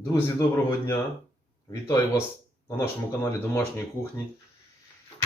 Друзі, доброго дня! Вітаю вас на нашому каналі Домашньої кухні.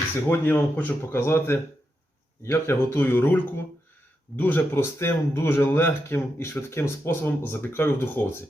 І сьогодні я вам хочу показати, як я готую рульку дуже простим, дуже легким і швидким способом запікаю в духовці.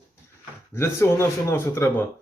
Для цього нам всього навсього треба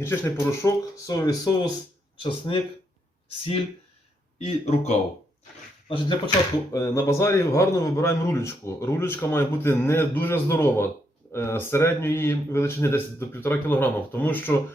гірчичний порошок, соєвий соус, часник, сіль і рукав. Значить, для початку е, на базарі гарно вибираємо рулечку. Рулечка має бути не дуже здорова, середньої величини десь до 1,5 кг, тому що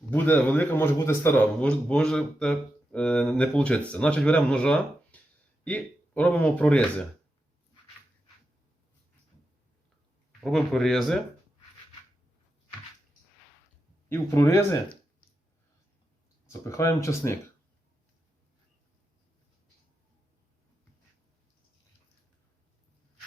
буде велика, може бути стара, може, може е, не вийде. Значить, беремо ножа і робимо прорізи. Робимо прорізи. І в прорізи запихаємо часник.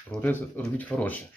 Прорізи робіть хороші.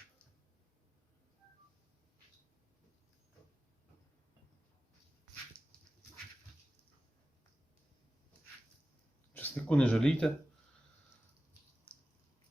Чеснику не жалійте.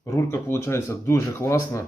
Рулька виходить дуже класна.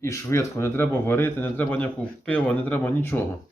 І швидко, не треба варити, не треба ніякого пива, не треба нічого.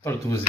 Так, друзі.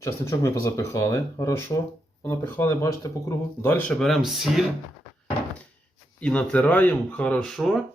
Часничок ми позапихали, хорошо. Понапихали, бачите, по кругу. Далі беремо сіль і натираємо хорошо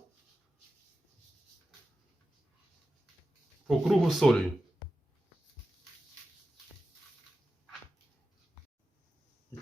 по кругу солью.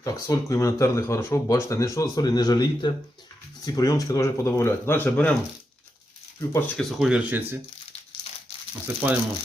Так, солькою ми натерли хорошо, бачите, не солі не жалійте. Ці прийомчики теж подобавляйте. Далі беремо пів пачечки сухої гірчиці. Насипаємо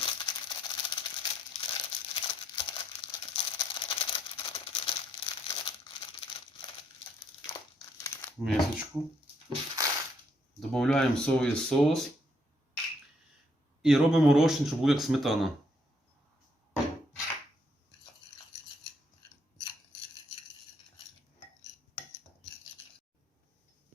мисочку. Додаємо соєвий соус. І робимо розчин, щоб був як сметана.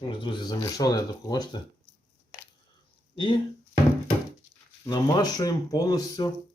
Друзі, замішали, я так бачите. І намашуємо повністю.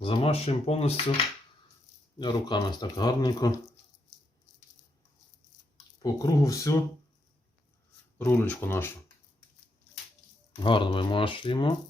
Замашуємо повністю я руками ось так гарненько. По кругу всю рулечку нашу. Гарно вимашуємо.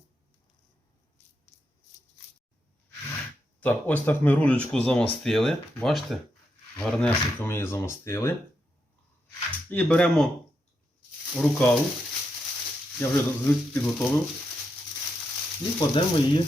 Так, ось так ми рулечку замастили. Бачите? Гарнесенько ми її замастили. І беремо рукаву. Я вже підготовив. І кладемо її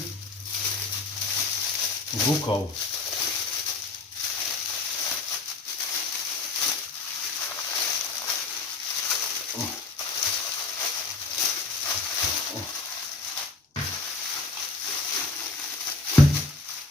в рукав.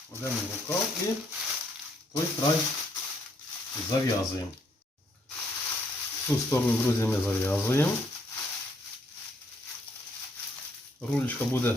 Кладемо в рукав і той край зав'язуємо. Цю сторону, друзі, ми зав'язуємо. Рулечка буде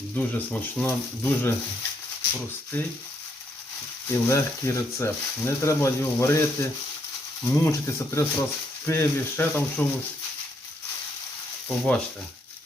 дуже смачна, дуже простий і легкий рецепт. Не треба його варити, мучитися трьох раз в пиві, ще там чомусь. Побачите,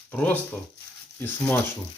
просто і смачно.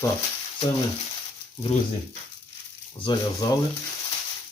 Так, це ми, друзі, зав'язали.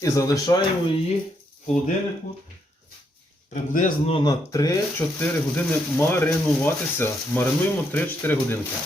І залишаємо її в холодильнику приблизно на 3-4 години маринуватися. Маринуємо 3-4 годинки.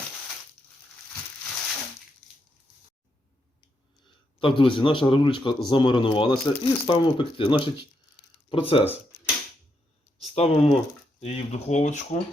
Так, друзі, наша рулечка замаринувалася і ставимо пекти. Значить, процес. Ставимо її в духовочку.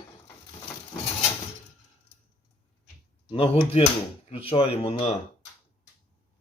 На годину включаємо на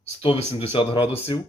180 градусів.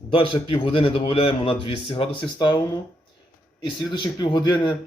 Далі півгодини додаємо на 200 градусів ставимо. І слідуючих півгодини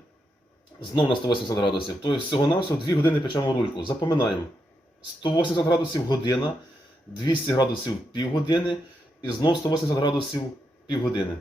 знову на 180 градусів. Тобто всього-навсього 2 години печемо рульку. Запам'ятаємо. 180 градусів година, 200 градусів півгодини і знову 180 градусів півгодини.